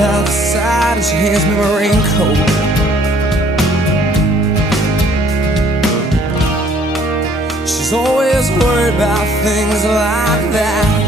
outside and she hands me my raincoat. She's always worried about things like that.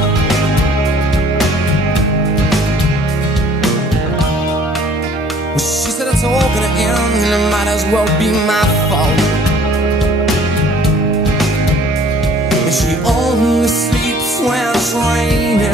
It's all gonna end and it might as well be my fault. And she only sleeps when it's raining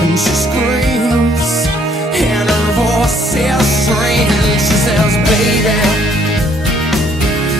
and she screams and her voice is strange. She says, baby,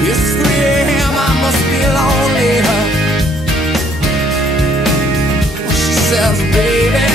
it's 3 a.m. I must be lonely. She says, baby,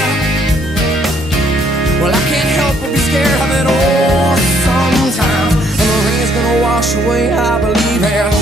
wash away, I believe it.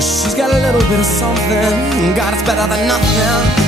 She's got a little bit of something. God, it's better than nothing.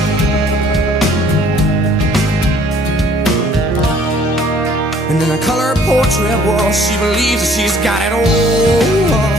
And in a color portrait, well, she believes that she's got it all.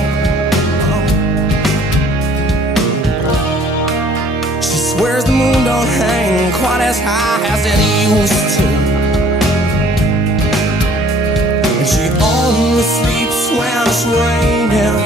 Swears the moon don't hang quite as high as it used to. And she only sleeps when it's raining.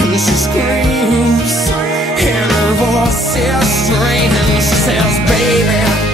And she screams, and her voice is strained. And she says, baby,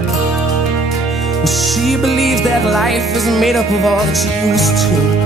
Well, she believes that life isn't made up of all that she used to.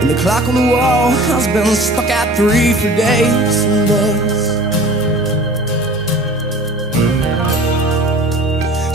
And the clock on the wall has been stuck at three for days and days.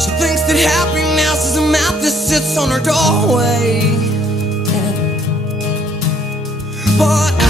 She thinks that happiness is a map that sits on her doorway. But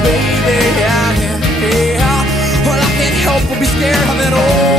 baby, I can, yeah. Well, I can't help but be scared of it all.